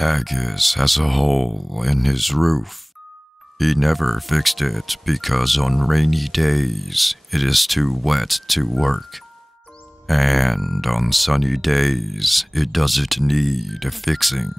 Haggis has a hole in his roof. He never fixed it because on rainy days it is too wet to work. And on sunny days it doesn't need fixing.